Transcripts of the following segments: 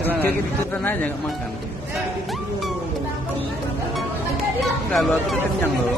Silahkan gitu, Kita aja nggak makan. Enggak lu aku kenyang lo.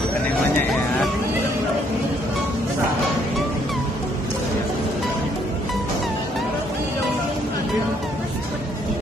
Bukan ya.